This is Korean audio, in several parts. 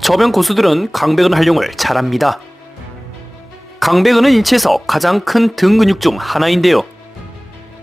저병 고수들은 강백은 활용을 잘합니다. 강백은은 인체에서 가장 큰 등 근육 중 하나인데요.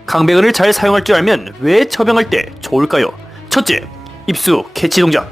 강백은을 잘 사용할 줄 알면 왜 처병할 때 좋을까요? 첫째, 입수 캐치 동작.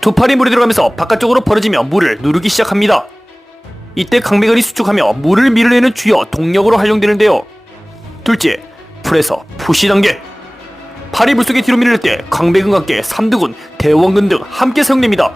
두 팔이 물에 들어가면서 바깥쪽으로 벌어지며 물을 누르기 시작합니다. 이때 강백은이 수축하며 물을 밀어내는 주요 동력으로 활용되는데요. 둘째, 풀에서 푸시 단계. 팔이 물속에 뒤로 밀릴 때 강백은과 함께 삼두근, 대원근 등 함께 사용됩니다.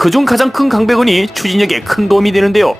그중 가장 큰 강백은이 추진력에 큰 도움이 되는데요.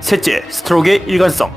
셋째, 스트로크의 일관성.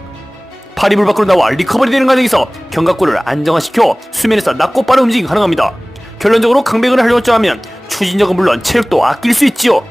팔이 물 밖으로 나와 리커버리 되는 과정에서 견갑골을 안정화시켜 수면에서 낮고 빠른 움직임이 가능합니다. 결론적으로 강백을 하려고 하면 추진력은 물론 체력도 아낄 수 있지요.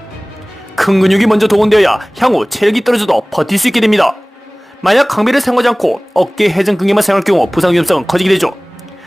큰 근육이 먼저 동원되어야 향후 체력이 떨어져도 버틸 수 있게 됩니다. 만약 강배를 사용하지 않고 어깨 회전근개만 사용할 경우 부상 위험성은 커지게 되죠.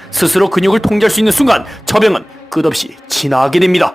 스스로 근육을 통제할 수 있는 순간 저병은 끝없이 진화하게 됩니다.